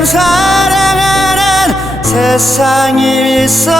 지금 사랑하는 세상이 있어.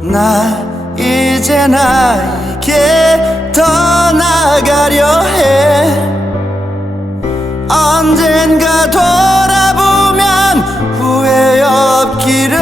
나 이제 나에게 떠나가려 해. 언젠가 돌아보면 후회 없기를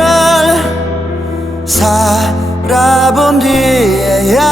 살아본 뒤에야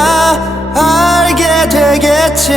알게 되겠지.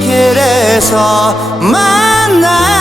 그래서 만난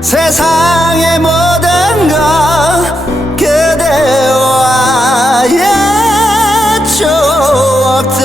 세상의 모든 것 그대와의 추억들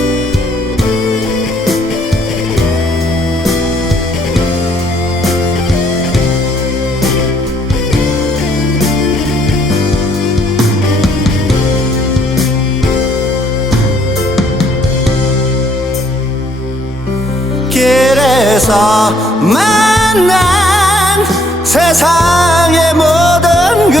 속에서 만난 세상의 모든 것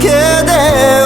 그대와의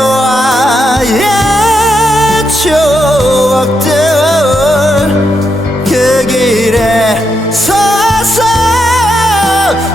추억들 그 길에 서서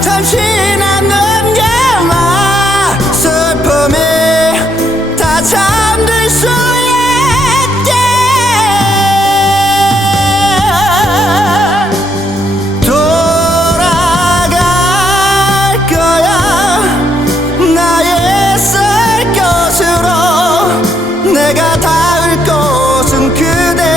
잠시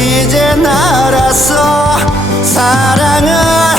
이제 날았어 사랑은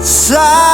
Side